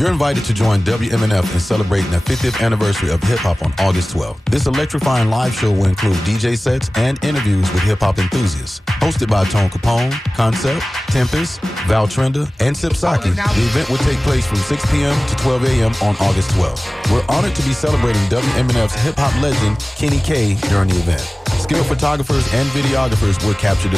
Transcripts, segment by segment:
You're invited to join WMNF in celebrating the 50th anniversary of hip hop on August 12th. This electrifying live show will include DJ sets and interviews with hip hop enthusiasts. Hosted by Tone Capone, Concept, Tempest, Val Trenda, and Sip Saki, the event will take place from 6 p.m. to 12 a.m. on August 12th. We're honored to be celebrating WMNF's hip hop legend, Kenny K, during the event. Skilled photographers and videographers will capture the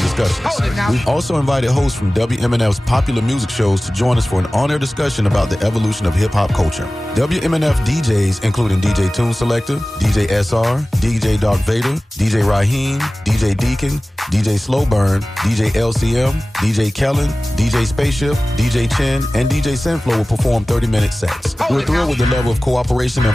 discussions. We've also invited hosts from WMNF's popular music shows to join us for an on-air discussion about the evolution of hip-hop culture. WMNF DJs, including DJ Tune Selector, DJ SR, DJ Dark Vader, DJ Raheem, DJ Deacon, DJ Slowburn, DJ LCM, DJ Kellen, DJ Spaceship, DJ Chin, and DJ Sinflow will perform 30-minute sets. We're thrilled with the level of cooperation and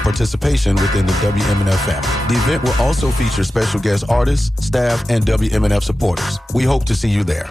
participation within the WMNF family. The event will also feature special guest artists, staff, and WMNF supporters. We hope to see you there.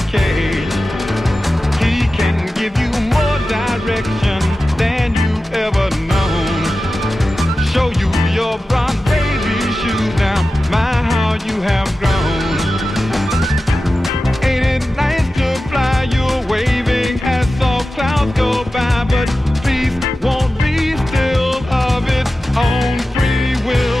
Go by, but peace won't be still of its own free will.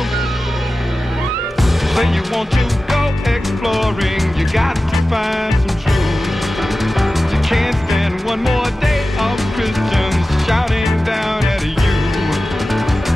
Say you want to go exploring, you got to find some truth. You can't stand one more day of Christians shouting down at you.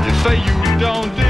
You say you don't dig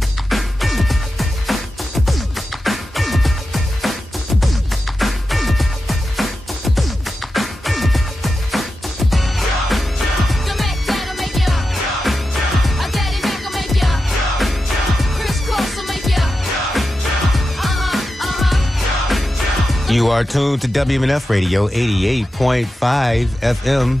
Are tuned to WMNF Radio 88.5 FM.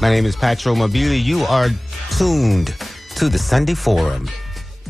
My name is Patro Mobili. You are tuned to the Sunday Forum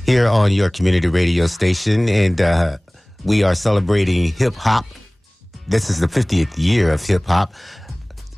here on your community radio station, and uh, we are celebrating hip hop. This is the 50th year of hip hop.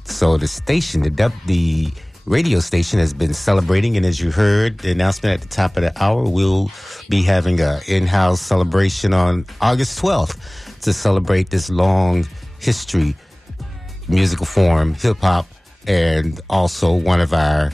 So the station, the, the radio station has been celebrating, and as you heard the announcement at the top of the hour, we'll be having an in-house celebration on August 12th to celebrate this long history musical form, hip hop, and also one of our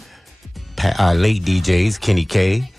uh, late DJs, Kenny K.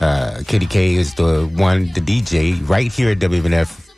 Uh, Kenny K is the one, the DJ right here at WMNF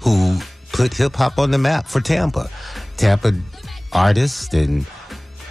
who put hip hop on the map for Tampa. Tampa artists and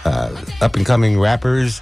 uh, up and coming rappers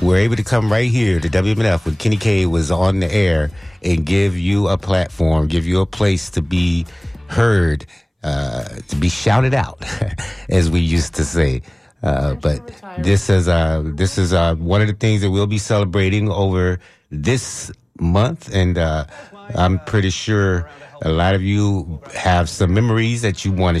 were able to come right here to WMNF when Kenny K was on the air and give you a platform, give you a place to be heard, uh, to be shouted out, as we used to say. Uh, but this is uh, this is uh, one of the things that we'll be celebrating over this month, and uh, I'm pretty sure a lot of you have some memories that you want to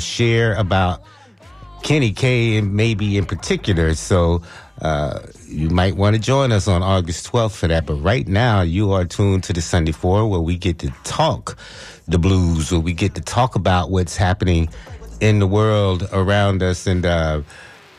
share about Kenny K, and maybe in particular. So uh, you might want to join us on August 12th for that. But right now, you are tuned to the Sunday Forum, where we get to talk the blues, where we get to talk about what's happening in the world around us and uh,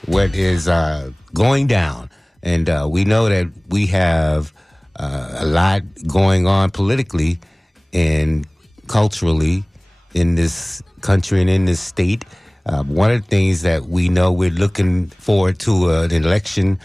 what is uh, going down. And uh, we know that we have uh, a lot going on politically and culturally in this country and in this state. Uh, one of the things that we know we're looking forward to uh, an election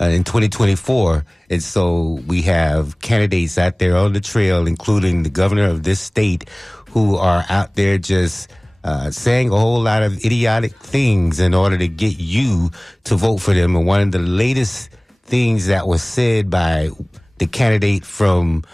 uh, in 2024. And so we have candidates out there on the trail, including the governor of this state, who are out there just uh, saying a whole lot of idiotic things in order to get you to vote for them. And one of the latest things that was said by the candidate from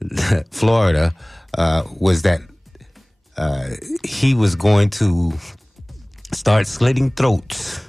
Florida uh, was that uh, he was going to start slitting throats.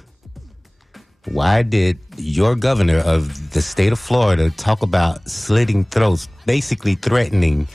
Why did your governor of the state of Florida talk about slitting throats, basically threatening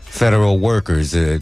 federal workers? Uh,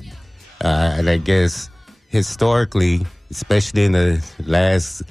uh, and I guess historically, especially in the last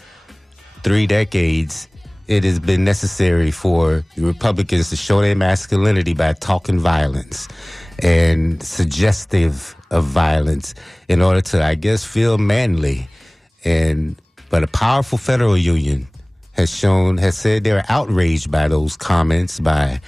three decades, it has been necessary for Republicans to show their masculinity by talking violence and suggestive of violence in order to, I guess, feel manly. And but a powerful federal union has shown has said they're outraged by those comments by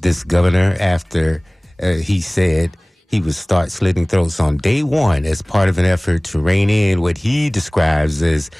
this governor after uh, he said he would start slitting throats on day one as part of an effort to rein in what he describes as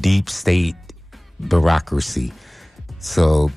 deep state bureaucracy. So,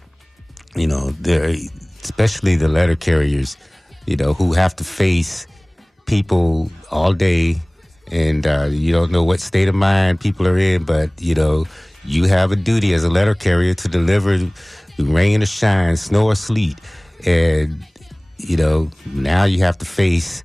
you know, especially the letter carriers, you know, who have to face people all day and uh, you don't know what state of mind people are in, but you know you have a duty as a letter carrier to deliver rain or shine, snow or sleet, and you know now you have to face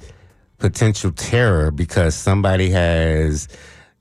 potential terror because somebody has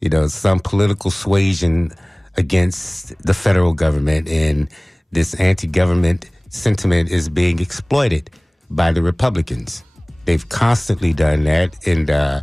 you know some political suasion against the federal government, and this anti-government sentiment is being exploited by the Republicans. They've constantly done that, and. Uh,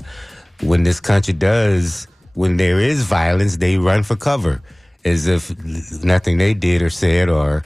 when this country does, when there is violence, they run for cover as if nothing they did or said or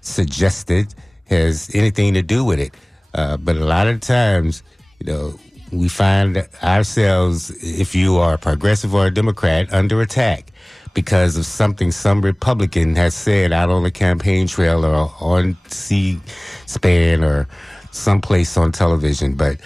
suggested has anything to do with it. Uh, but a lot of times, you know, we find ourselves, if you are a progressive or a Democrat, under attack because of something some Republican has said out on the campaign trail or on C-SPAN or someplace on television. But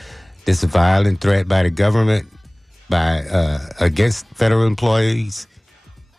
this violent threat by the government by uh, against federal employees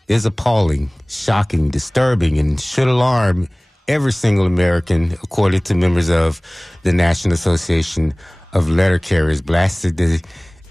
is appalling, shocking, disturbing, and should alarm every single American, according to members of the National Association of Letter Carriers. Blasted the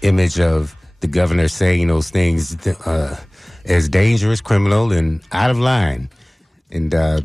image of the governor saying those things uh, as dangerous, criminal, and out of line. And uh,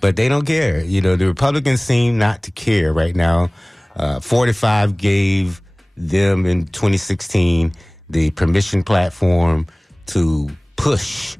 but they don't care. You know, the Republicans seem not to care right now. Uh, 45 gave them in 2016 the permission platform to push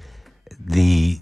the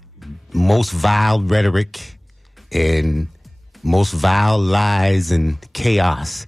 most vile rhetoric and most vile lies and chaos.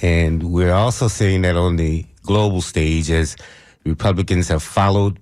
And we're also seeing that on the global stage as Republicans have followed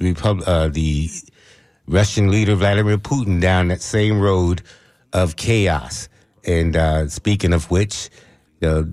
Repub- uh, the Russian leader Vladimir Putin down that same road of chaos. And uh, speaking of which, the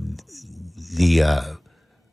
the uh,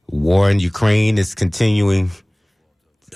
war in Ukraine is continuing.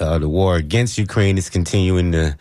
Uh, the war against Ukraine is continuing to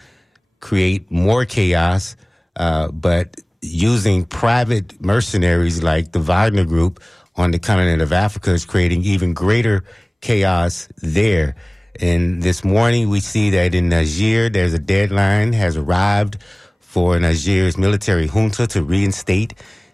create more chaos, uh, but using private mercenaries like the Wagner Group on the continent of Africa is creating even greater chaos there. And this morning we see that in Niger, there's a deadline has arrived for Niger's military junta to reinstate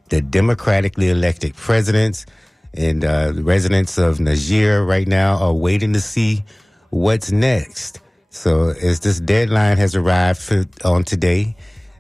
the democratically elected presidents. And uh, the residents of Niger right now are waiting to see what's next. So as this deadline has arrived for, on today,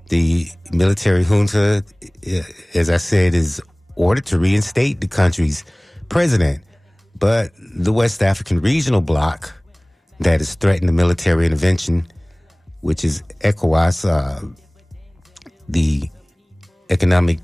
the military junta, uh, as I said, is ordered to reinstate the country's president. But the West African regional bloc that has threatened the military intervention, which is ECOWAS, uh, the economic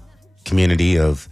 community of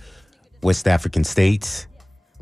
West African states,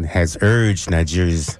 has urged Nigeria's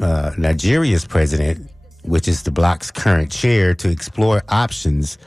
uh, Nigeria's president, which is the bloc's current chair, to explore options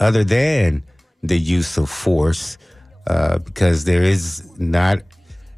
other than the use of force, uh, because there is not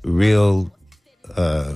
real. Uh,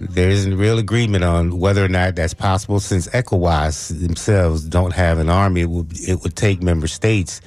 there isn't real agreement on whether or not that's possible since ECOWAS themselves don't have an army. It would, it would take member states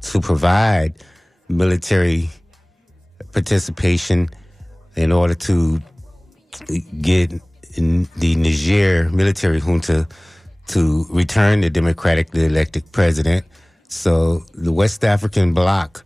to provide military participation in order to get the Niger military junta to return the democratically elected president. So the West African bloc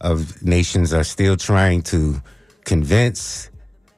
of nations are still trying to convince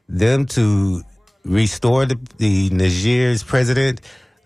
them to restore the, the Niger's president,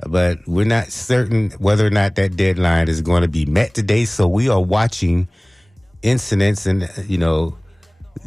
but we're not certain whether or not that deadline is going to be met today. So we are watching incidents and, you know,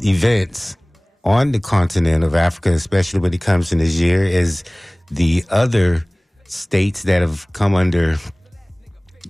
events on the continent of Africa, especially when it comes to Niger, is the other states that have come under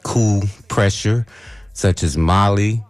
coup pressure, such as Mali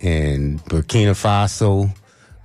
and Burkina Faso,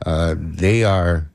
uh, they are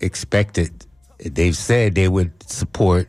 expected they've said they would support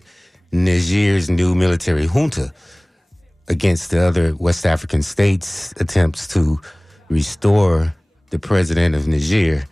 Niger's new military junta against the other West African states' attempts to restore the president of Niger.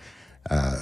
Uh,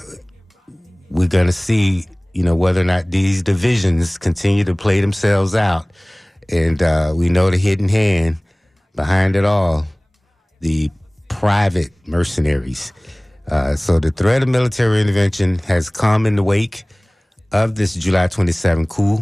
we're going to see, you know, whether or not these divisions continue to play themselves out. And uh, we know the hidden hand behind it all, the private mercenaries. Uh, so the threat of military intervention has come in the wake of this July 27 coup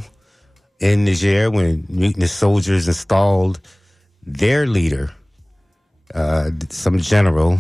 in Niger when mutinous soldiers installed their leader, uh, some general,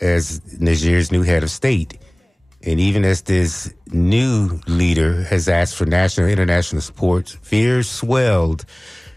as Niger's new head of state. And even as this new leader has asked for national and international support, fears swelled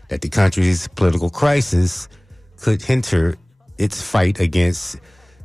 that the country's political crisis could hinder its fight against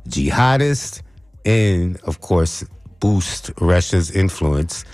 jihadists and, of course, boost Russia's influence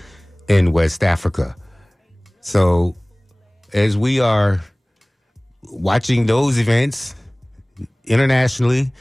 in West Africa. So, as we are watching those events internationally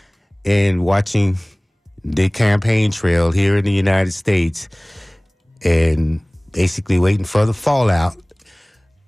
and watching the campaign trail here in the United States and basically waiting for the fallout,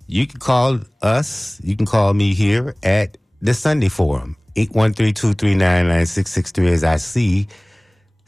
you can call us, you can call me here at the Sunday Forum, 813 239 9663 as I see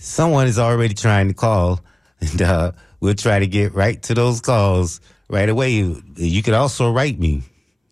someone is already trying to call, and uh, we'll try to get right to those calls right away. You can also write me,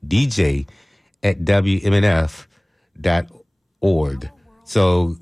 DJ at WMNF.org. So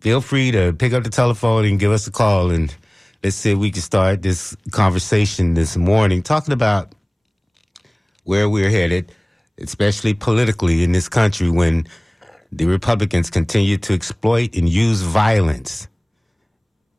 feel free to pick up the telephone and give us a call, and let's see if we can start this conversation this morning talking about where we're headed, especially politically in this country when the Republicans continue to exploit and use violence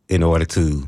in order to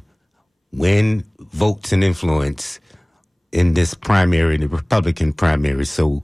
win votes and influence in this primary, in the Republican primary. So,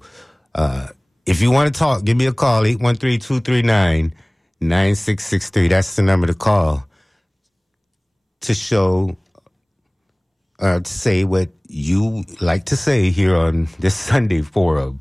uh, if you want to talk, give me a call, 813-239-9663. That's the number to call to show, uh, to say what you like to say here on this Sunday forum.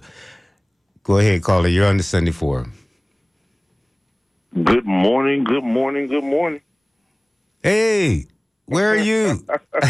Go ahead, caller. You're on the Sunday forum. Good morning, good morning, good morning. Hey, Where are you?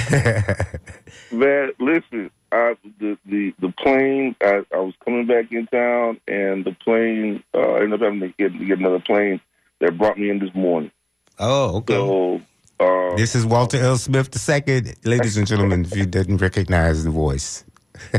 Man, listen, I, the the the plane. I, I was coming back in town, and the plane. Uh, I ended up having to get, get another plane that brought me in this morning. oh, okay. So, uh, This is Walter L. Smith II, ladies and gentlemen, if you didn't recognize the voice.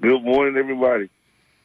good morning, everybody.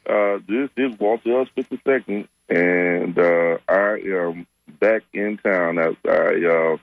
Uh, this is Walter L. Smith II, and uh, I am back in town. I, I uh,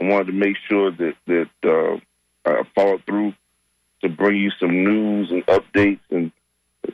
wanted to make sure that that uh, I followed through to bring you some news and updates and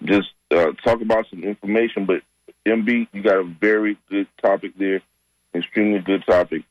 just uh, talk about some information. But MB, you got a very good topic there, extremely good topic,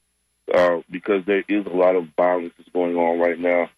uh, because there is a lot of violence that's going on right now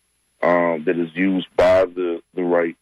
um, that is used by the, the right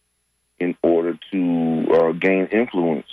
in order to uh, gain influence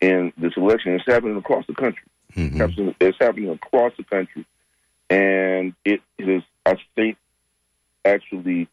in this election. It's happening across the country. Mhm. It's happening across the country. And it is, I think, actually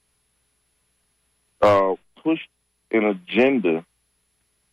uh, pushed an agenda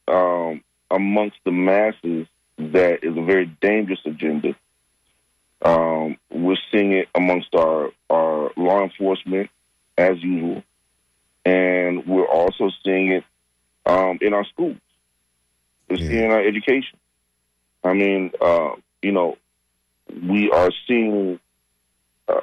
um, amongst the masses that is a very dangerous agenda. Um, we're seeing it amongst our, our law enforcement as usual. And we're also seeing it um, in our schools. We're Yeah. seeing our education. I mean, uh, you know, we are seeing uh,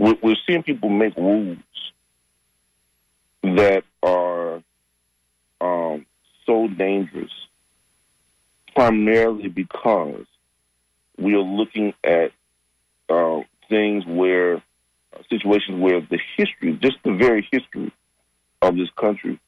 we're, we're seeing people make rules that are um, so dangerous, primarily because we are looking at uh, things where situations where the history, just the very history of this country,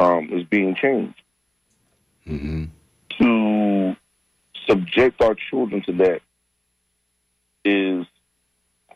um, is being changed Mhm. to subject our children to that is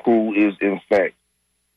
cruel is in fact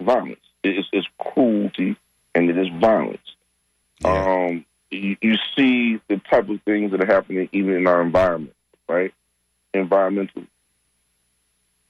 violence. It is it's cruelty and it is violence. Yeah. Um, you, you see the type of things that are happening even in our environment, right? Environmental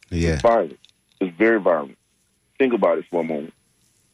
Yeah. violent. It's very violent. Think about it for a moment.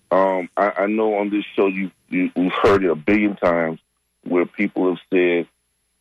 Um, I, I know on this show you, you we've heard it a billion times where people have said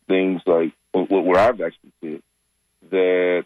things like what, what I've actually said that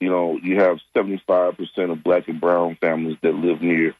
you know you have seventy five percent of black and brown families that live near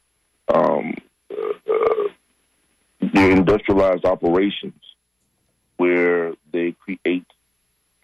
um, uh, uh, industrialized operations where they create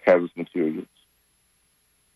hazardous materials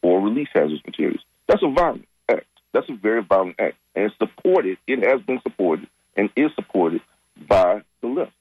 or release hazardous materials. That's a violent act. That's a very violent act. And it's supported, it has been supported and is supported by the left.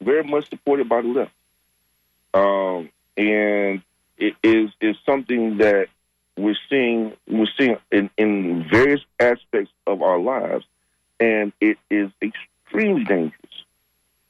Very much supported by the left. Um, and is is something that we're seeing we're seeing in, in various aspects of our lives and it is extremely dangerous.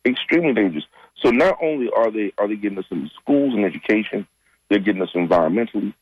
Extremely dangerous. So not only are they are they getting us in schools and education, they're getting us environmentally,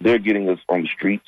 they're getting us on the streets.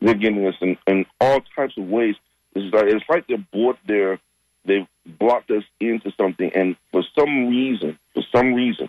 They're getting us in, in all types of ways. It's like it's like they're bought there. They've blocked us into something, and for some reason, for some reason,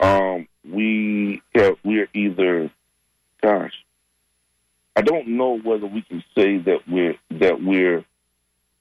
um, we have, we are either, gosh, I don't know whether we can say that we're that we're.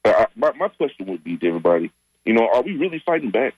Uh, my my question would be to everybody, you know, are we really fighting back?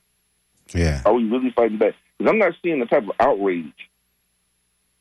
Yeah. Are we really fighting back? Because I'm not seeing the type of outrage.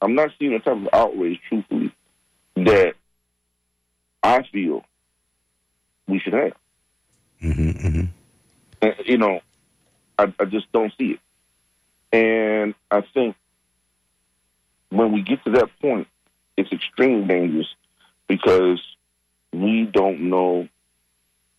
I'm not seeing the type of outrage, truthfully, that I feel we should have. hmm hmm Uh, You know, I, I just don't see it. And I think when we get to that point, it's extremely dangerous because we don't know.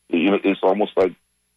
You know, it's almost like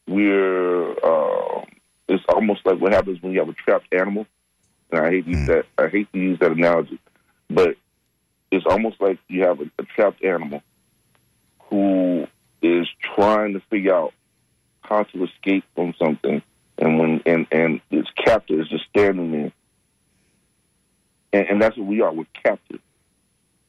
we're. Uh, it's almost like what happens when you have a trapped animal. And I hate to use that. I hate to use that analogy, but it's almost like you have a, a trapped animal who is trying to figure out how to escape from something, and when and and its captor is just standing there, and, and that's what we are. We're captive.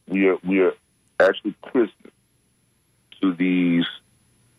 We are we are actually prisoners to these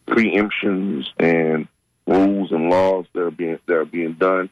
preemptions and rules and laws that are being that are being done,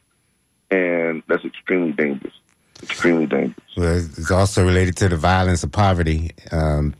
and that's extremely dangerous. Extremely dangerous. Well, it's also related to the violence of poverty. Um,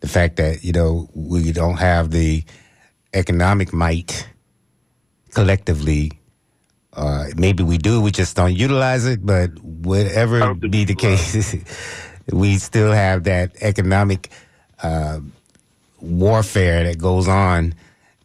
the fact that, you know, we don't have the economic might collectively. Uh, maybe we do, we just don't utilize it, but whatever be the case, we still have that economic uh, warfare that goes on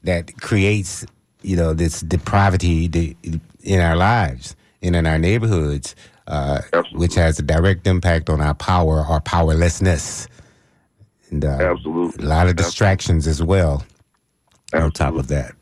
that creates, you know, this depravity in our lives and in our neighborhoods, uh, which has a direct impact on our power or powerlessness. And, uh, Absolutely. A lot of distractions as well. Absolutely. On top of that,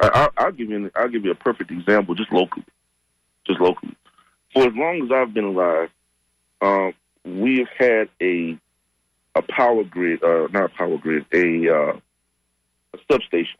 I, will give you. An, I'll give you a perfect example, just locally, just locally. For as long as I've been alive, um, we have had a a power grid, uh, not a power grid, a, uh, a substation,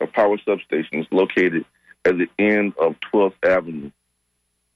a power substation is located at the end of 12th Avenue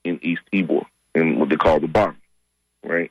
in East Ybor, in what they call the bottom, right?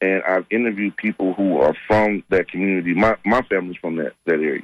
And I've interviewed people who are from that community. My my family's from that that area,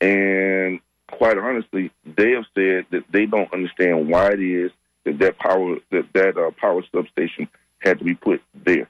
and quite honestly, they have said that they don't understand why it is that that power that that uh, power substation had to be put there.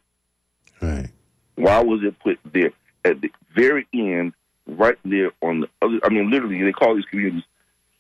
Right. Why was it put there at the very end, right there on the other? I mean, literally, they call these communities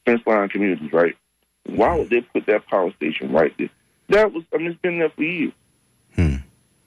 fence line communities, right? Why would they put that power station right there? That was, I mean, it's been there for years. Hmm.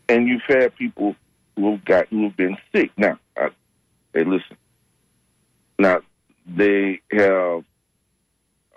And you've had people who have got who have been sick. Now, I, hey, listen. Now, they have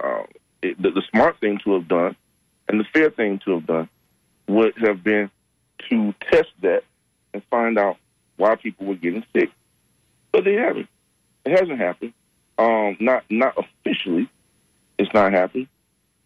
uh, it, the, the smart thing to have done and the fair thing to have done would have been to test that and find out why people were getting sick. But they haven't. It hasn't happened. Um, not not officially, it's not happening.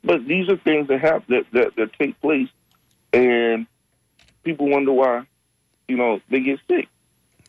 But these are things that happen that, that, that take place, and people wonder why, you know, they get sick.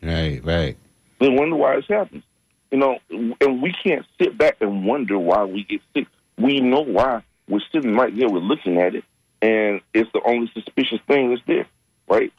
Right, right. They wonder why this happens. You know, and we can't sit back and wonder why we get sick. We know why. We're sitting right there, we're looking at it, and it's the only suspicious thing that's there, right?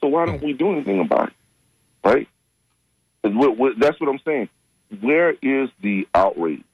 So why don't we do anything about it, right? That's what I'm saying. Where is the outrage?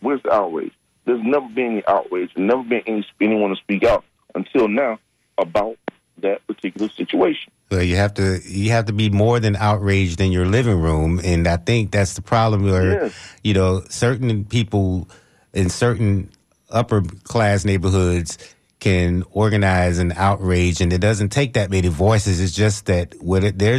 Where's the outrage? There's never been any outrage. Never been any anyone to speak out until now about that particular situation. Well, you have to you have to be more than outraged in your living room, and I think that's the problem. Where Yes. you know certain people in certain upper class neighborhoods can organize an outrage, and it doesn't take that many voices. It's just that what it, their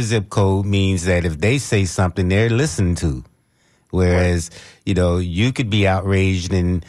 zip code means that if they say something, they're listened to. Whereas you know you could be outraged in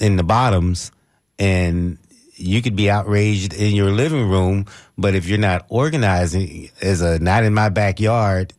in the bottoms, and you could be outraged in your living room, but if you're not organizing as a not in my backyard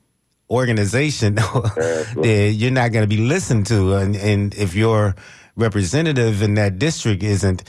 organization, then you're not going to be listened to. And, and if your representative in that district isn't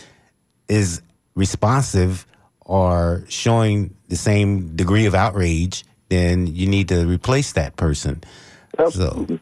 is responsive or showing the same degree of outrage, then you need to replace that person. Absolutely.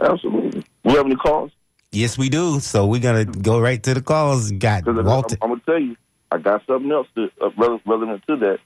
Absolutely. We have any calls? Yes, we do. So we're gonna go right to the calls. Got Walter. I'm, I'm gonna tell you, I got something else to, uh, relevant to that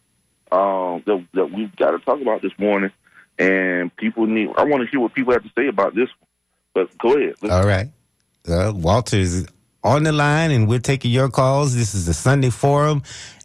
um, that that we've got to talk about this morning, and people need. I want to hear what people have to say about this. one. But go ahead. Let's- All right. Uh, Walter's on the line, and we're taking your calls. This is the Sunday Forum.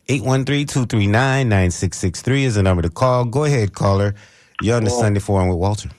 813-239-9663 is the number to call. Go ahead, caller. You're on the Well- Sunday Forum with Walter.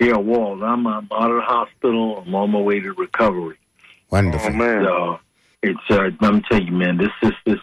Yeah, Walt, I'm, I'm out of the hospital. I'm on my way to recovery. Wonderful. oh man. Uh, it's uh, let me tell you, man, this is this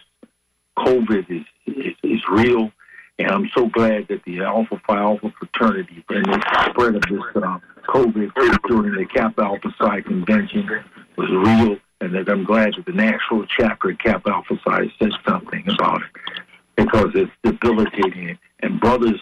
COVID is, is is real, and I'm so glad that the Alpha Phi Alpha fraternity and the spread of this uh, COVID during the Kappa Alpha Psi convention was real, and that I'm glad that the national chapter at Kappa Alpha Psi said something about it because it's debilitating, and brothers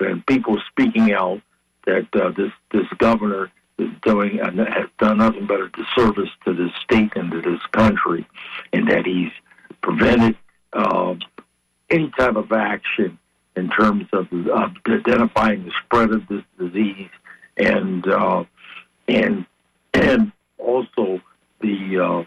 and people speaking out that uh, this this governor doing and has done nothing but a disservice to this state and to this country, and that he's prevented um, any type of action in terms of uh, identifying the spread of this disease and uh, and and also the uh,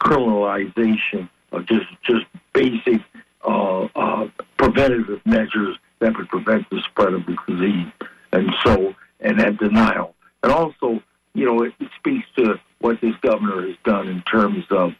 criminalization of just just basic uh, uh, preventative measures that would prevent the spread of the disease, and so and that denial, and also you know it, speaks to what this governor has done in terms of.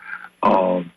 Um,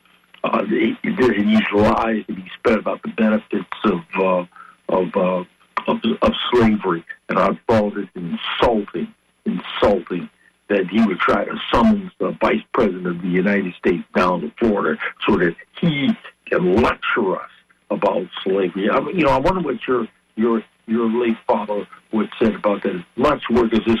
uh, the, these lies that he spread about the benefits of uh, of, uh, of of slavery, and I thought it insulting, insulting that he would try to summons the vice president of the United States down to Florida so that he can lecture us about slavery. I mean, you know, I wonder what your your your late father would say about that. As much work as this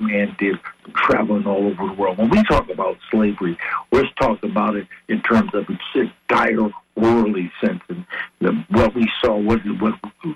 man did traveling all over the world. When we talk about slavery, let's talk about it in terms of its dire worldly sense and the, what we saw. What what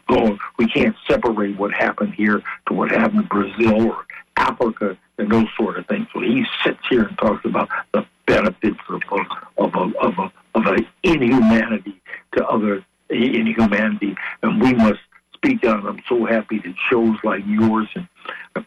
oh, we can't separate what happened here to what happened in Brazil or Africa and those sort of things. So he sits here and talks about the benefits of a, of a, of a, of a inhumanity to other inhumanity, and we must speak out. I'm so happy that shows like yours and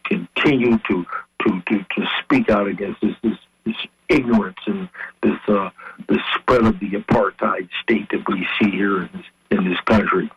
continue to to to, to speak out against this this, this ignorance and this uh, the spread of the apartheid state that we see here in this, in this country,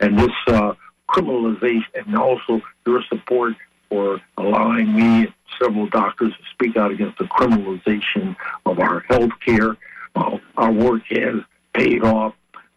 and this uh, criminalization, and also your support for allowing me and several doctors to speak out against the criminalization of our health care. Uh, our work has paid off.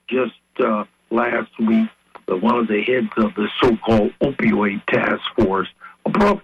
Just uh, last week, one of the heads of the so-called opioid task force above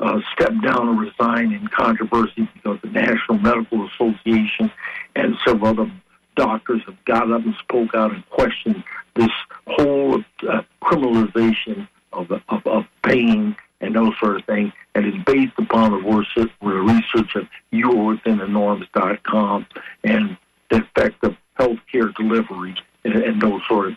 uh, stepped down and resigned in controversy because the National Medical Association and several other doctors have got up and spoke out and questioned this whole uh, criminalization of, of, of pain and those sort of things. And it's based upon the research, of youarewithinthenorms.com and the effect of healthcare delivery and, and, those sort of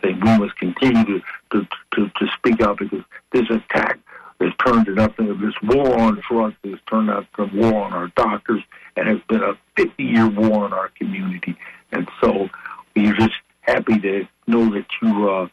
things. We must continue to, to, to, to speak out because this attack has turned to nothing. This war on drugs has turned out to war on our doctors and has been a 50 year war on our community. And so we're just happy to know that you uh,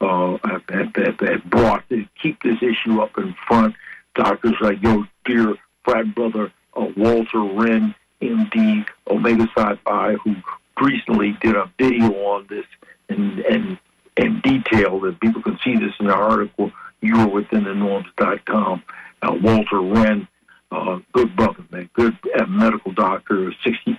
uh, that, that, that brought keep this issue up in front. Doctors like your dear frat brother uh, Walter Wren, MD, Omega Psi Phi, who recently did a video on this and and in detail that people can see this in the article you are within the norms.com. Uh, Walter Wren, uh, good brother, man, good uh, medical doctor, 60,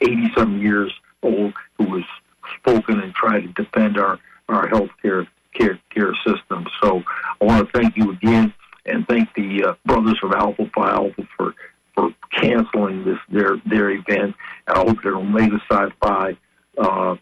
80 some years old, who has spoken and tried to defend our, our health care, care, system. So I want to thank you again and thank the uh, brothers of Alpha Phi Alpha for, for canceling this their their event. And I hope that Omega Psi Phi uh,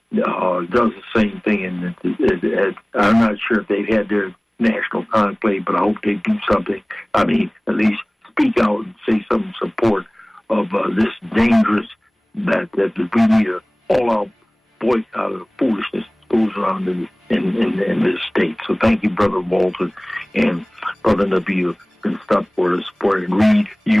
uh, does the same thing. And it, it, it, I'm not sure if they've had their national conclave, but I hope they do something. I mean, at least speak out and say some support of uh, this dangerous that that we need a all-out boycott of the foolishness that goes around in, in, in, in this state. So thank you, Brother Walton and Brother Nabil, and stop for the support and read you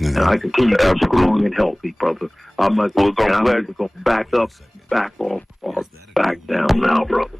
are within the norms.com. Mm-hmm. And I continue to be strong and healthy, brother. I'm not well, going to back up, back off, or back down now, brother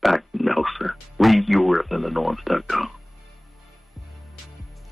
back now, sir. Read you within the norms.com.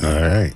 All right.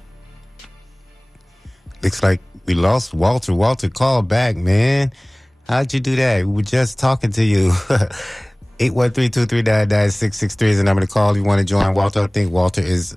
Looks like we lost Walter. Walter, call back, man. How'd you do that? We were just talking to you. 813-239-9663 is the number to call. You want to join Walter? I think Walter is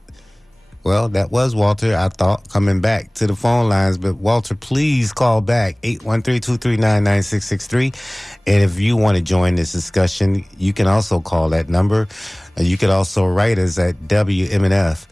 well, that was Walter, I thought, coming back to the phone lines. But Walter, please call back 813-239-9663. And if you want to join this discussion, you can also call that number. Uh, you can also write us at WMNF.org,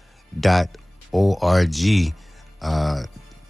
uh,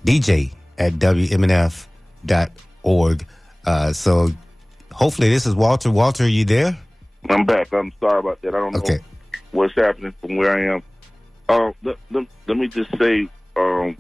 DJ at WMNF.org. Uh, so hopefully this is Walter. Walter, are you there? I'm back. I'm sorry about that. I don't know okay. what's happening from where I am. Uh, let, let, let, me just say, um,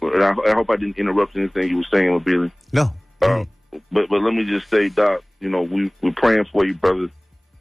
and I, I, hope I didn't interrupt anything you were saying, Billy. No. Uh, but but let me just say, Doc, you know, we we're praying for you, brothers.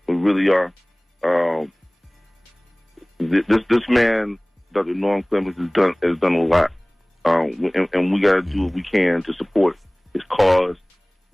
We really are. Um, this this man, Dr. Norm Clemens, has done has done a lot, um, and, and, we got to do what we can to support his cause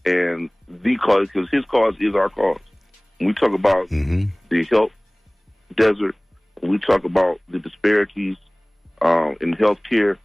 and the cause because his cause is our cause. When we talk about mm-hmm. the health desert we talk about the disparities uh, in healthcare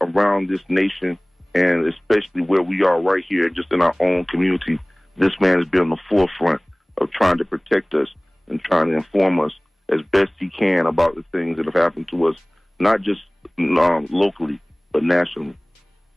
around this nation, and especially where we are right here, just in our own community. This man has been on the forefront of trying to protect us and trying to inform us as best he can about the things that have happened to us, not just um, locally, but nationally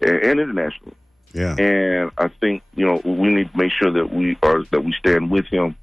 and, and internationally. Yeah. And I think you know we need to make sure that we are that we stand with him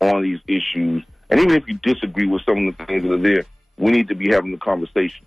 on these issues and even if you disagree with some of the things that are there, we need to be having the conversation.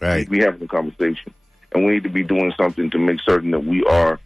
Right. We need to be having the conversation, and we need to be doing something to make certain that we are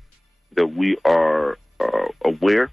that we are uh, aware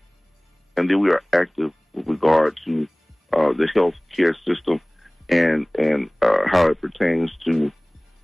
and then we are active with regard to uh, the health care system and and uh, how it pertains to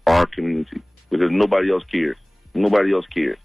our community because nobody else cares. Nobody else cares,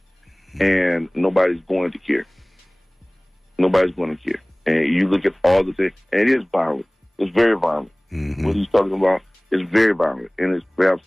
and nobody's going to care. Nobody's going to care. And you look at all the things, and it is violent. It's very violent. Mhm. What he's talking about is very violent, and it's perhaps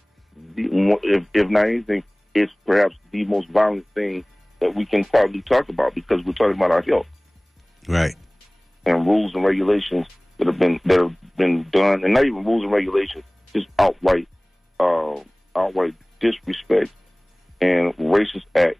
the, if if not anything, it's perhaps the most violent thing that we can probably talk about because we're talking about our health Right. and rules and regulations that have been that have been done, and not even rules and regulations, just outright, uh, outright disrespect and racist acts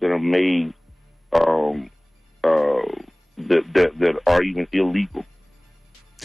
that are made um, uh, that, that that are even illegal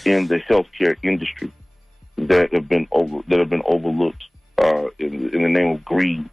in the healthcare industry that have been over that have been overlooked uh, in, in the name of greed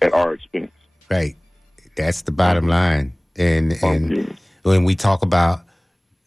at our expense. Right. That's the bottom line. And and Okay. when we talk about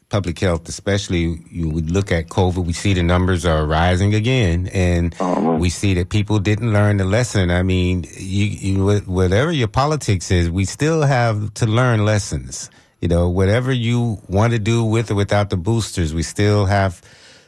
public health, especially you would look at COVID, we see the numbers are rising again, and Uh-huh. we see that people didn't learn the lesson. I mean, you, you whatever your politics is, we still have to learn lessons. You know, whatever you want to do with or without the boosters, we still have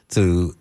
to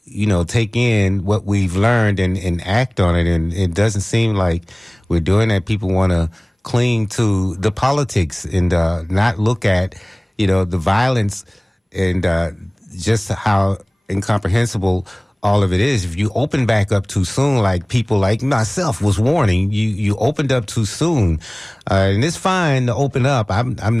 you know, take in what we've learned and, and act on it. And it doesn't seem like we're doing that. People want to cling to the politics and uh, not look at, you know, the violence and uh, just how incomprehensible all of it is. If you open back up too soon, like people like myself was warning, you you opened up too soon, uh, and it's fine to open up. I'm I'm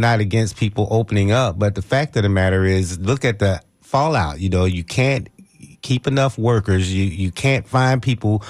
not against people opening up, but the fact of the matter is, look at the fallout. You know, you can't keep enough workers. You you can't find people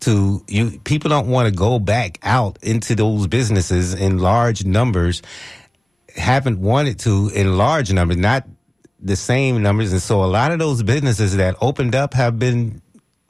to you. People don't want to go back out into those businesses in large numbers. Haven't wanted to in large numbers, not the same numbers, and so a lot of those businesses that opened up have been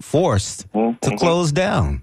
forced to Mhm. close down.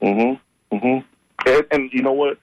Mm-hmm. Mm-hmm. And, and you know what?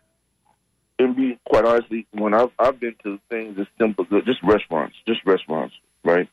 And be quite honestly, when I've I've been to things as simple, just restaurants, just restaurants, right?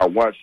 I watch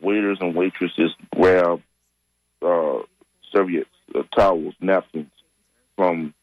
waiters and waitresses grab uh, serviettes, uh, towels, napkins from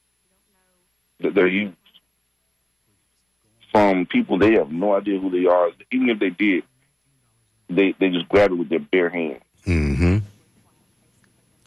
that used from people they have no idea who they are. Even if they did, they they just grab it with their bare hands Mm-hmm.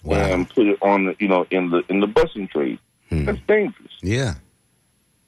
Wow. and put it on the you know in the in the busing trade. Hmm. That's dangerous. Yeah.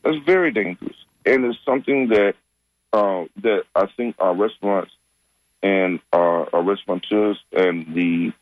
That's very dangerous, and it's something that uh, that I think our restaurants and our, our restaurateurs and the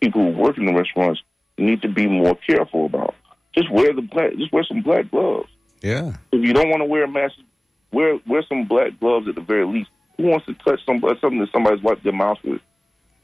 people who work in the restaurants need to be more careful about. Just wear the black. Just wear some black gloves. Yeah. If you don't want to wear a mask, wear wear some black gloves at the very least. Who wants to touch some uh, something that somebody's wiped their mouth with?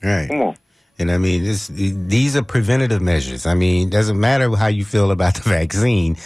Right. Come on. And I mean, this, these are preventative measures. I mean, it doesn't matter how you feel about the vaccine.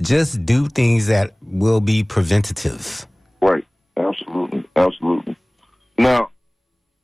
Just do things that will be preventative. Right. Absolutely. Absolutely. Now,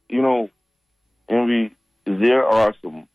you know, Envy, there are some,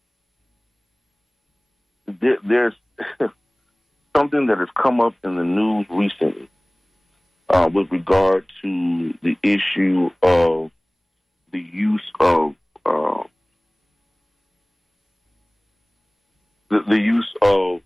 there, there's something that has come up in the news recently uh, with regard to the issue of the use of uh, the, the use of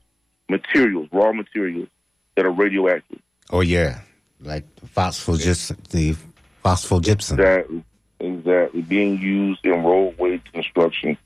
materials, raw materials that are radioactive. Oh yeah, like phosphogypsum, the phosphogypsum. Exactly. Exactly. Being used in roadway construction.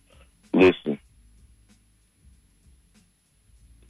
Listen,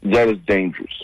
that is dangerous.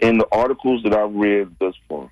In the articles that I've read thus far,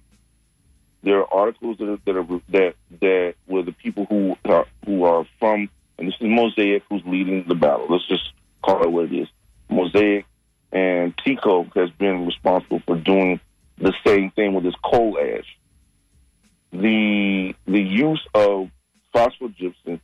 there are articles that are, that are that that were the people who are who are from, and this is Mosaic who's leading the battle. Let's just call it what it is. Mosaic and TECO has been responsible for doing the same thing with this coal ash the the use of phosphogypsum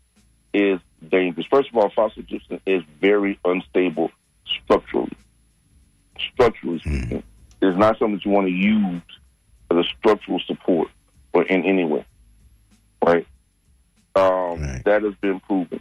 is dangerous. First of all, phosphogypsum is very unstable structurally. Structurally hmm. speaking, it's not something that you want to use as a structural support or in any way. Right? Um, Right. That has been proven.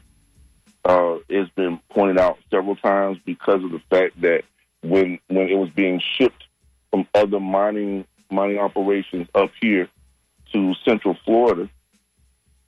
Uh, it's been pointed out several times because of the fact that when when it was being shipped from other mining mining operations up here to Central Florida,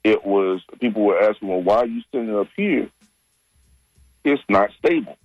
it was people were asking, "Well, why are you sending it up here? It's not stable."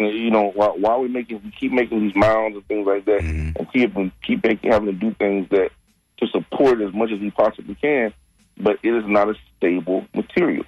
You know, why, why are we making we keep making these mounds and things like that, Mhm. and keep keep making, having to do things that to support as much as we possibly can, but it is not a stable material.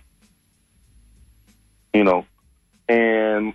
You know, and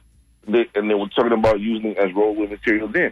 they, and they were talking about using it as roadway material. Then,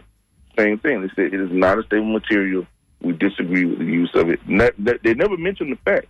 same thing. They said it is not a stable material. We disagree with the use of it. Not, that, they never mentioned the fact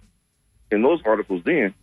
in those articles then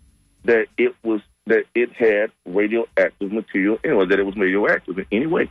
that it was that it had radioactive material or that it was radioactive in any way.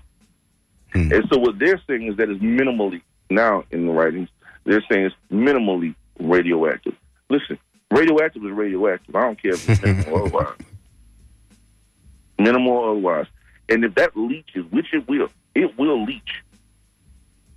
Hmm. And so what they're saying is that it's minimally now in the writings. They're saying it's minimally radioactive. Listen, radioactive is radioactive. I don't care if it's minimal or otherwise. Minimal or otherwise. And if that leaches, which it will, it will leach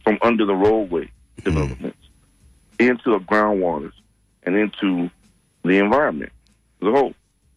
from under the roadway developments into the groundwaters and into the environment as a whole.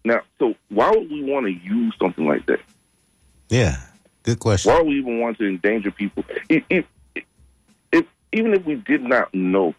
Now, so why would we want to use something like that? Yeah. Good question. Why would we even want to endanger people? If, if, if, even if we did not know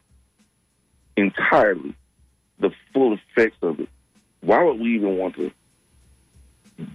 entirely the full effects of it, why would we even want to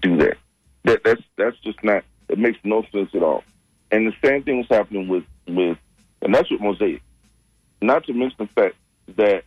do that? That that's that's just not. It makes no sense at all. And the same thing was happening with with, and that's with Mosaic. Not to mention the fact that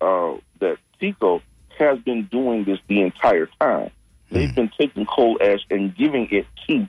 uh, that TECO has been doing this the entire time. They've been taking coal ash and giving it to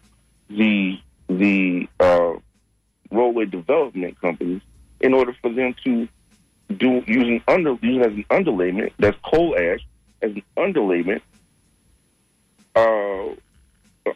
the the uh, roadway development companies in order for them to do using under using as an underlayment that's coal ash as an underlayment uh,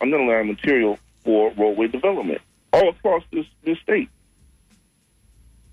underlying material for roadway development all across this this state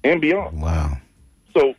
and beyond. Wow. So,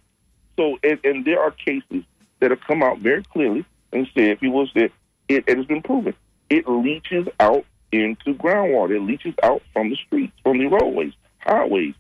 so, and, and there are cases that have come out very clearly and said, people said, it, it has been proven. It leaches out into groundwater. It leaches out from the streets, from the roadways, highways.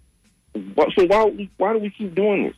So why why do we keep doing this?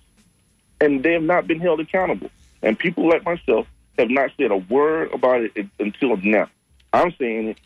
And they have not been held accountable. And people like myself have not said a word about it until now. I'm saying it.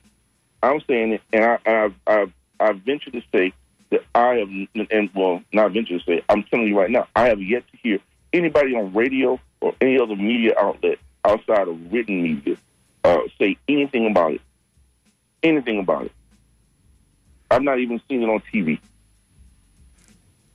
I'm saying it, and I, I've, I've, I've ventured to say that I have, and well, not venture to say, I'm telling you right now, I have yet to hear anybody on radio or any other media outlet outside of written media uh, say anything about it. Anything about it. I've not even seen it on TV.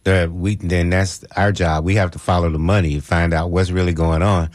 Uh, we then that's our job. We have to follow the money, find out what's really going on.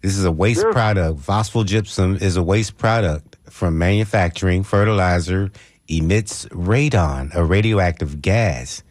This is a waste Sure. product. Phosphogypsum is a waste product from manufacturing fertilizer. Emits radon, a radioactive gas.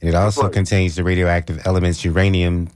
And it also right. contains the radioactive elements uranium,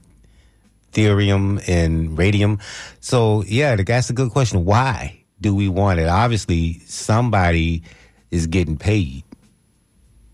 thorium, and radium. So, yeah, that's a good question. Why do we want it? Obviously, somebody is getting paid.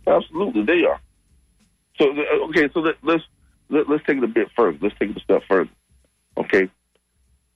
Absolutely, they are. So okay, so let, let's let, let's take it a bit further. Let's take it a step further. Okay,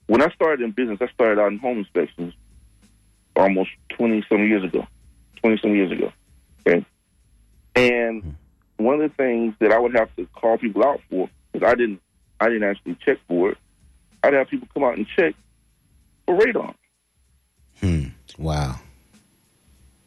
when I started in business, I started out in home inspections almost twenty some years ago. Twenty some years ago. Okay, and hmm. one of the things that I would have to call people out for because I didn't I didn't actually check for it. I'd have people come out and check for radon Hmm. Wow.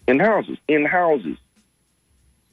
in houses, in houses,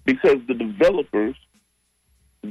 because the developers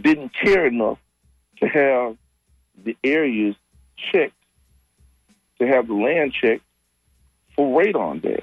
didn't care enough to have the areas checked, to have the land checked for radon there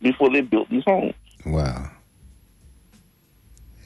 before they built these homes. Wow.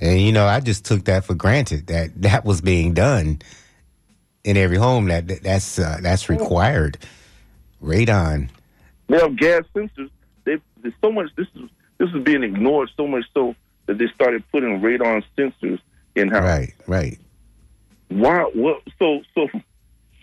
And you know, I just took that for granted that that was being done in every home. That, that that's uh, that's required. Radon. They have gas sensors. They, there's so much. This is this is being ignored so much so that they started putting radon sensors in houses. Right. Right. Why? What? So so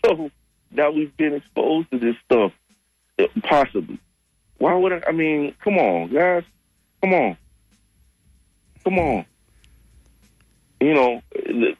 so now we've been exposed to this stuff, uh, possibly. Why would I? I mean, come on, guys, come on, come on. You know, and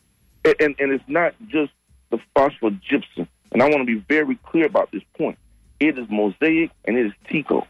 and it's not just the phosphogypsum. And I want to be very clear about this point. It is Mosaic and it is TECO.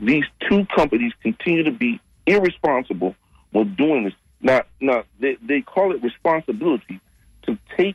These two companies continue to be irresponsible with doing this. Now, now they, they call it responsibility to take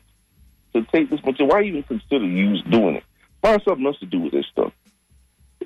to take this material. Why even consider use doing it? Find something else to do with this stuff.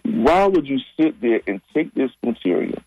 Why would you sit there and take this material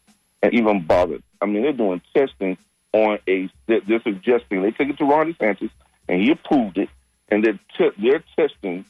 and even bother? I mean, they're doing testing on a. They're, suggesting they take it to Ron DeSantis and he approved it, and they're te- they're testing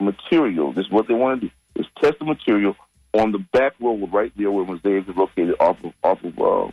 material. This is what they want to do: is test the material on the back road right there where Mosaic is located off of off of uh,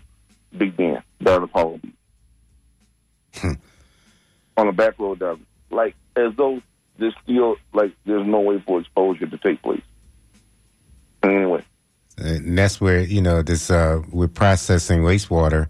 Big Bend down in Apollo Beach. on the back road down, like as though there's still like there's no way for exposure to take place. Anyway, And that's where, you know, this, uh, we're processing wastewater,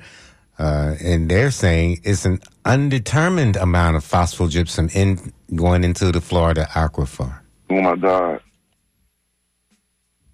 uh, and they're saying it's an undetermined amount of phosphogypsum in going into the Florida aquifer. oh my God,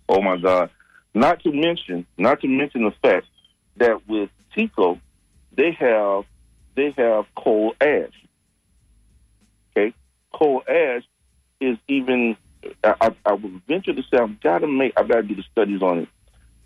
oh my God. Not to mention, not to mention the fact that with TECO, they have they have coal ash. Okay, coal ash is even. I, I, would venture to say I've got to make. I've got to do the studies on it,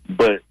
but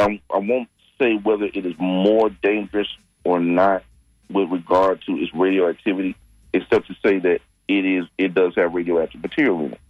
I, I won't say whether it is more dangerous or not with regard to its radioactivity, except to say that it is. It does have radioactive material in it.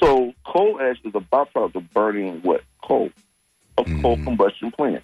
So coal ash is a byproduct of burning what coal, of coal mm-hmm. combustion plant,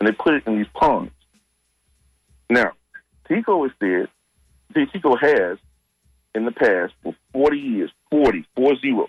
and they put it in these ponds. Now, TECO is said, TECO has in the past for 40 years, 40, 40,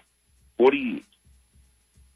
40 years,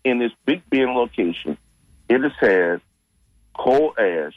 in this Big Bend location, it has had coal ash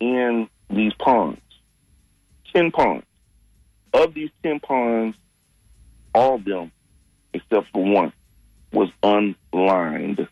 in these ponds, 10 ponds. Of these 10 ponds, all of them, except for one, was unlined.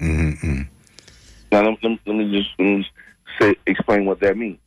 Mm-hmm. Now, let, let, let me just, let me just say, explain what that means.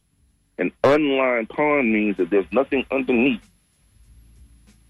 An unlined pond means that there's nothing underneath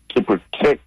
to protect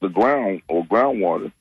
the ground or groundwater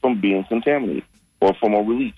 from being contaminated or from a release.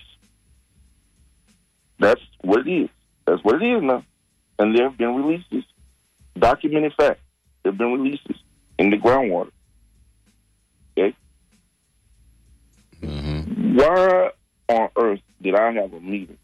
That's what it is. That's what it is now. And there have been releases. Documented fact. There have been releases in the groundwater. Okay? Mm-hmm. Why on earth did I have a meeting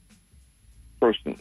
personally?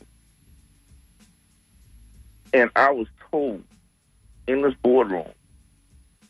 And I was told in this boardroom,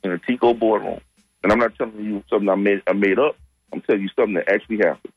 in a TECO boardroom, and I'm not telling you something I made I made up. I'm telling you something that actually happened.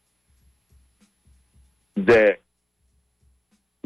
That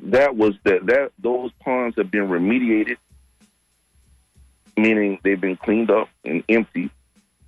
that was that that those ponds have been remediated, meaning they've been cleaned up and empty,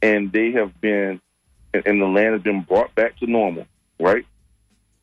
and they have been and, and the land has been brought back to normal, right?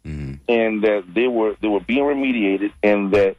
Mm-hmm. And that they were they were being remediated, and that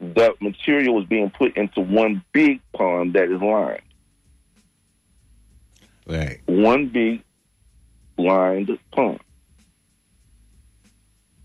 that material was being put into one big pond that is lined, Right. one big lined pond.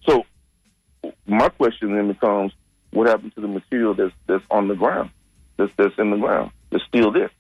So, my question then becomes, what happened to the material that's that's on the ground, that's that's in the ground, that's still there?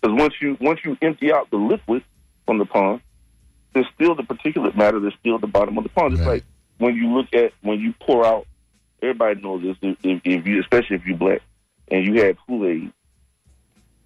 Because once you once you empty out the liquid from the pond, there's still the particulate matter that's still at the bottom of the pond. It's Right. like when you look at when you pour out. Everybody knows this. If, if, you, especially if you black, and you had Kool Aid,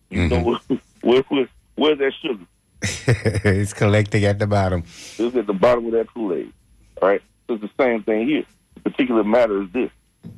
you know where, mm-hmm. where, where where's that sugar? it's collecting at the bottom. It's at the bottom of that Kool Aid. All right. So it's the same thing here. The particular matter is this,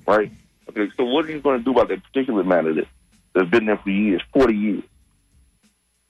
right? Okay. So what are you going to do about that particular matter that that's been there for years, forty years?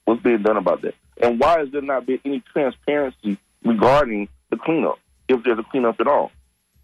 What's being done about that? And why has there not been any transparency regarding the cleanup, if there's a cleanup at all?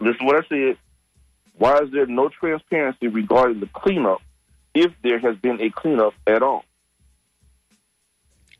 This is what I said. Why is there no transparency regarding the cleanup if there has been a cleanup at all?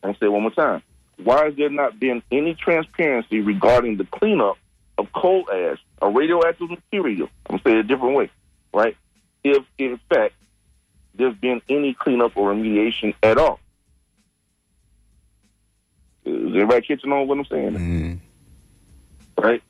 I'll say it one more time. Why has there not been any transparency regarding the cleanup of coal ash, a radioactive material? I'm saying it a different way, right? If in fact there's been any cleanup or remediation at all. Is everybody catching on what I'm saying? Mhm. right?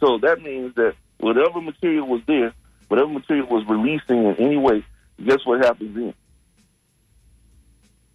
So that means that whatever material was there, whatever material was releasing in any way, guess what happens then?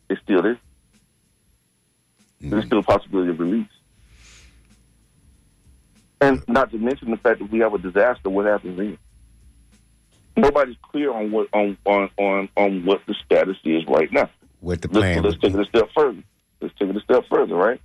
It's still there. Mm-hmm. There's still a possibility of release. And not to mention the fact that we have a disaster, what happens then? Nobody's clear on what on on on, on what the status is right now. With the Let's, plan. let's take it a step further. Let's take it a step further, right?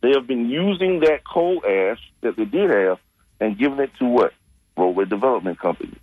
They have been using that coal ash that they did have and giving it to what? Roadway development companies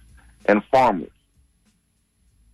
and farmers.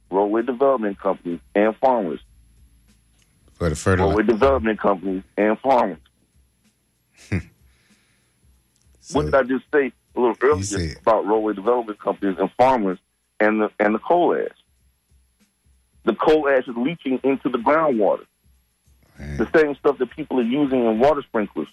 Roadway development companies and farmers. For the Roadway fertilizer. development companies and farmers. what did I just say a little earlier about roadway development companies and farmers and the and the coal ash? The coal ash is leaching into the groundwater. The same stuff that people are using in water sprinklers.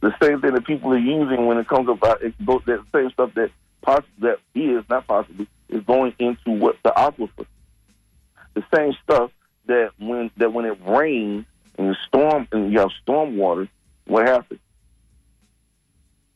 The same thing that people are using when it comes about it goes that same stuff that poss- that is not possibly is going into what the aquifer. The same stuff that when that when it rains and the storm and you have storm water, what happens?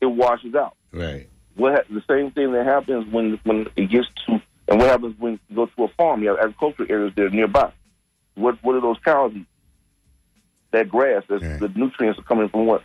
It washes out. Right. What ha- the same thing that happens when when it gets to and what happens when you go to a farm? You have agricultural areas there nearby. What what are those cows eat? That grass. That's, Right. The nutrients are coming from what?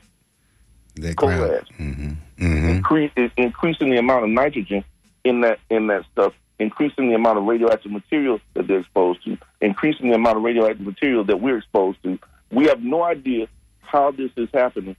That Coal ground. Mm-hmm. Mm-hmm. Increase, increasing the amount of nitrogen in that in that stuff, increasing the amount of radioactive material that they're exposed to, increasing the amount of radioactive material that we're exposed to. We have no idea how this is happening,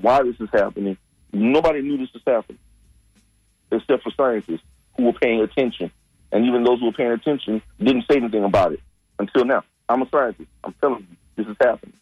why this is happening. Nobody knew this was happening, except for scientists who were paying attention. And even those who were paying attention didn't say anything about it until now. I'm a scientist. I'm telling you, this is happening.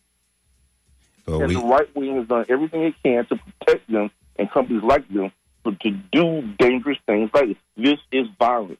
And we, the right wing has done everything it can to protect them and companies like them to do dangerous things like this. This is violent.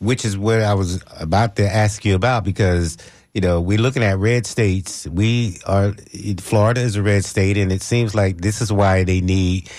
which is what I was about to ask you about because you know we're looking at red states. We are Florida is a red state, and it seems like this is why they need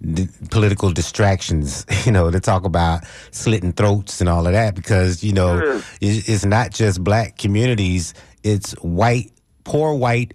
d- political distractions. You know to talk about slitting throats and all of that because you know it- it's not just black communities; it's white, poor white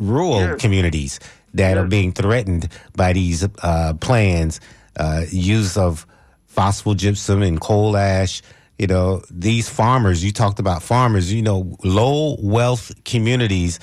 rural communities that are being threatened by these uh, plans, uh, use of phosphogypsum and coal ash. You know, these farmers, you talked about farmers, you know, low wealth communities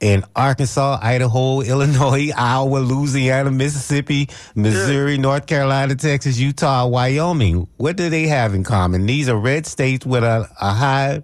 in Arkansas, Idaho, Illinois, Iowa, Louisiana, Mississippi, Missouri, North Carolina, Texas, Utah, Wyoming. What do they have in common? These are red states with a, a high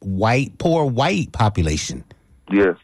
white, poor white population Yes.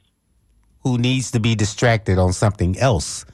Who needs to be distracted on something else.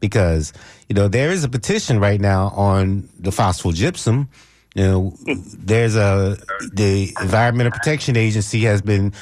Because, you know, there is a petition right now on the phosphogypsum. You know, there's a, the Environmental Protection Agency has been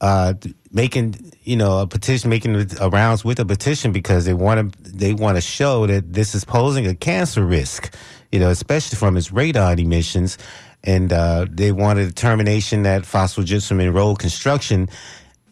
uh, making, you know, a petition, making the rounds with a petition because they want to, they want to show that this is posing a cancer risk, you know, especially from its radon emissions. And uh, they want a determination that phosphogypsum in road construction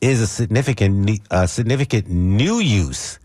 is a significant, uh, significant new use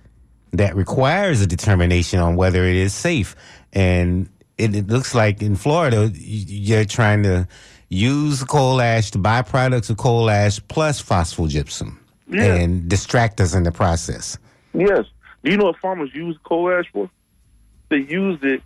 that requires a determination on whether it is safe. And it, it looks like in Florida, you're trying to use coal ash, the byproducts of coal ash plus phosphogypsum, Yeah. and distract us in the process. Yes. Do you know what farmers use coal ash for? They use it.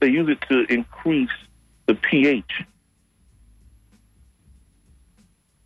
They use it to increase the pH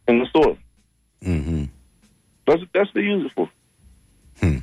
in the soil. hmm That's that's what they use it for. Hmm.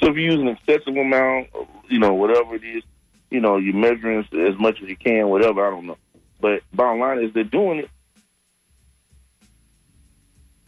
So if you use an excessive amount, of, you know, whatever it is, you know, you're measuring as much as you can, whatever. I don't know. But bottom line is they're doing it.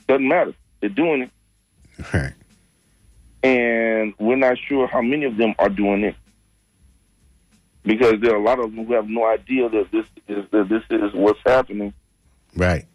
Doesn't matter. They're doing it, Right. and we're not sure how many of them are doing it because there are a lot of them who have no idea that this is that this is what's happening Right.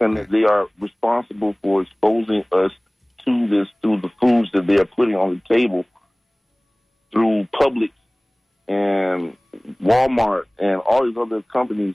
And that they are responsible for exposing us to this through the foods that they are putting on the table through Publix and Walmart and all these other companies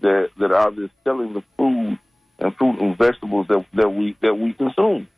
that that are there selling the food and fruit and vegetables that, that we that we consume.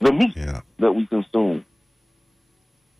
The meat Yeah. that we consume.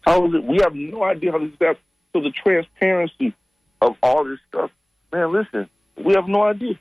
How is it? We have no idea how this is happening. So the transparency of all this stuff, man. Listen, we have no idea.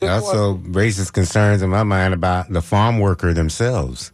It also raises concerns in my mind about the farm worker themselves.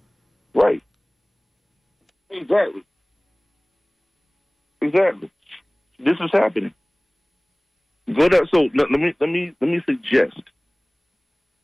Right. Exactly. Exactly. This is happening. Go down. So let, me let me let me suggest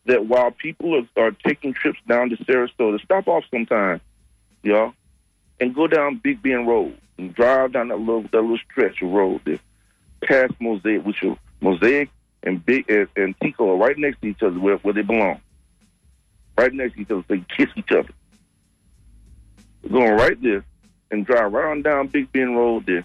that while people are, are taking trips down to Sarasota, stop off sometime, y'all, and go down Big Bend Road and drive down that little that little stretch of road there, past Mosaic, which are Mosaic and Big and, and TECO are right next to each other where, where they belong. Right next to each other, so they kiss each other. We're Going right there and drive right on down Big Bend Road there,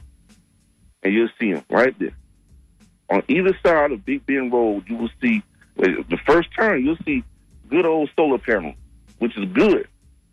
and you'll see them right there. On either side of Big Bend Road, you will see the first turn. You'll see good old solar panels, which is good.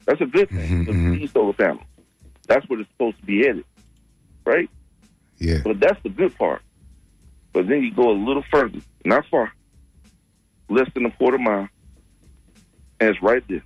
That's a good thing. Mhm, The these solar panels. That's where it's supposed to be headed, right? Yeah. But that's the good part. But then you go a little further, not far, less than a quarter mile, and it's right there.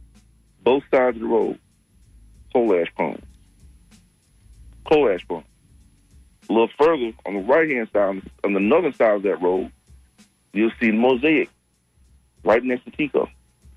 Both sides of the road, coal ash ponds. Coal ash ponds. A little further on the right hand side, on the northern side of that road, you'll see Mosaic right next to TECO.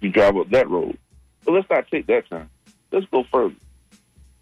You drive up that road. But let's not take that time. Let's go further.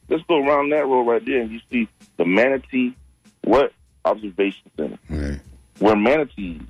Let's go around that road right there and you see the Manatee what observation center. Right. Where manatees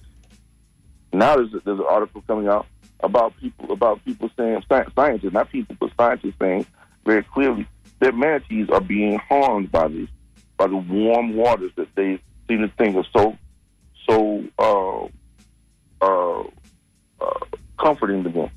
now there's a, there's an article coming out about people about people saying scientists, not people, but scientists saying very clearly that manatees are being harmed by this by the warm waters that they seem to think are so so uh, uh, uh, comforting to them.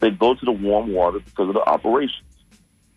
They go to the warm water because of the operations.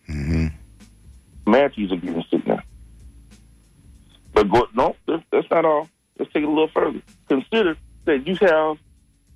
hmm Manatees are getting sick now. But go, no, that's, that's not all. Let's take it a little further. Consider that you have,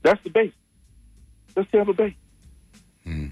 that's the base. That's Tampa Bay. Mm.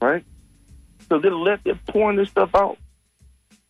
Right? So they're, let, they're pouring this stuff out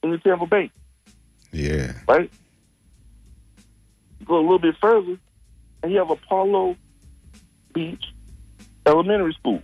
in the Tampa Bay. Yeah. right? Go a little bit further, and you have Apollo Beach Elementary School.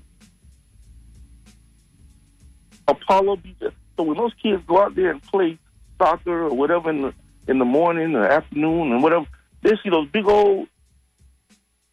Apollo Beach. So when those kids go out there and play soccer or whatever in the in the morning or afternoon and whatever, they see those big old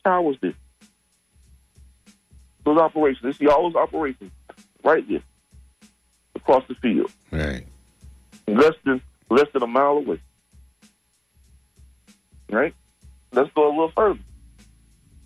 towers there. Those operations. They see all those operations right there across the field Right. less than less than a mile away. Right? Let's go a little further.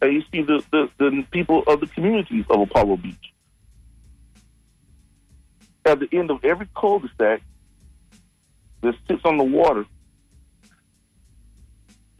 And you see the, the, the people of the communities of Apollo Beach. At the end of every cul-de-sac that sits on the water,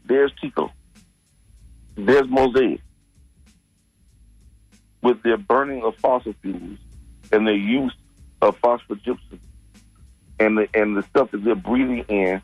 there's TECO. There's Mosaic. With their burning of fossil fuels and their use of phosphogypsum and the and the stuff that they're breathing in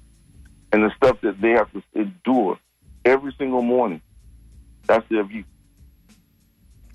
and the stuff that they have to endure every single morning. That's their view.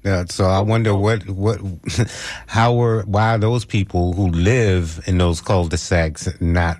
Yeah, so I wonder what what how were why are those people who live in those cul-de-sacs not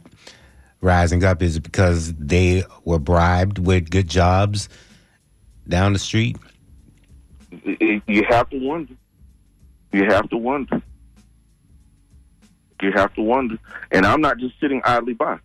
rising up? Is because they were bribed with good jobs down the street? You have to wonder. You have to wonder. You have to wonder. And I'm not just sitting idly by.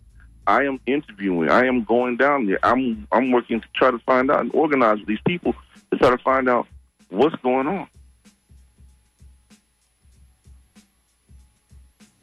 I am interviewing. I am going down there. I'm I'm working to try to find out and organize these people to try to find out what's going on.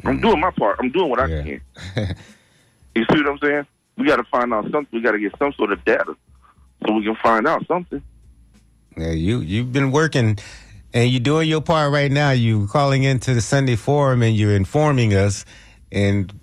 I'm hmm. doing my part. I'm doing what I Yeah. can. You see what I'm saying? We got to find out something. We got to get some sort of data so we can find out something. Yeah, you you've been working and you're doing your part right now. You calling into the Sunday forum and you're informing us. And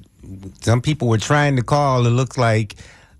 some people were trying to call. It looks like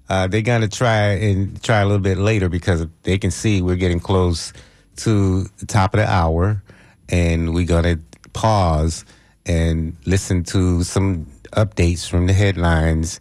uh, they're gonna try and try a little bit later because they can see we're getting close to the top of the hour, and we're gonna pause and listen to some updates from the headlines,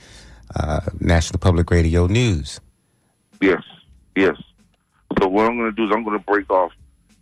uh, National Public Radio News. Yes, yes. So what I'm going to do is I'm going to break off,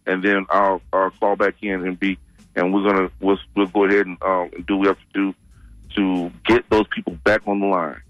and then I'll, I'll call back in and be, and we're gonna we'll, we'll go ahead and um, do what we have to do to get those people back on the line.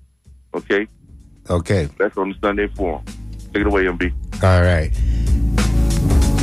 Okay, Okay. That's on the Sunday forum. Take it away, MB. All right.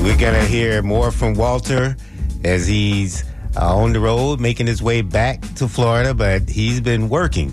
We're going to hear more from Walter as he's uh, on the road making his way back to Florida, but he's been working